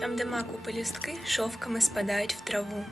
Там, де маку пелюстки шовками спадають в траву.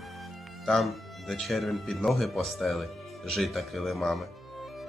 Там, де червін під ноги постели, жита килимами.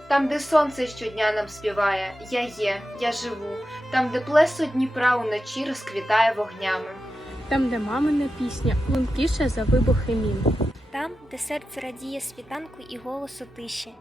Там, де сонце щодня нам співає, я є, я живу, там, де плесо Дніпра уночі розквітає вогнями. Там, де мамина пісня лункіша за вибухи мін. Там, де серце радіє світанку і голосу тиші.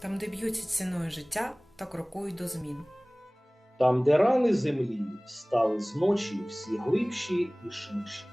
Там, де б'ються ціною життя та крокують до змін. Там, де рани землі стали зночі всі глибші і ширші.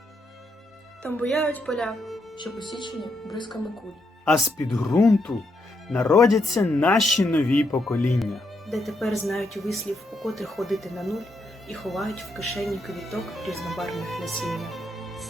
Там буяють поля, що посічені бризками куль. А з-під ґрунту народяться наші нові покоління. де тепер знають вислів, у котрих ходити на нуль, і ховають в кишені квіток різнобарвних насіння.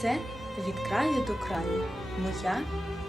Це від краю до краю, моя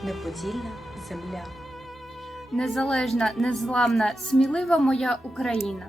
неподільна земля. Незалежна, незламна, смілива моя Україна.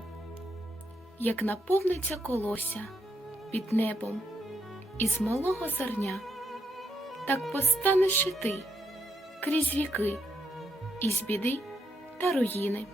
Як наповниться колося під небом із малого зерня, так постанеш і ти крізь віки, із біди та руїни.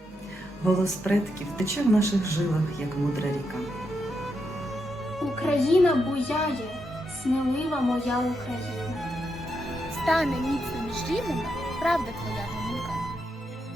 Голос предків тече в наших жилах, як мудра ріка. Україна буяє, смілива моя Україна. Стане міцним живим, правда твоя гомінка.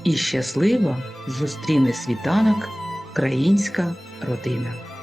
І щасливо зустріне світанок українська rutina.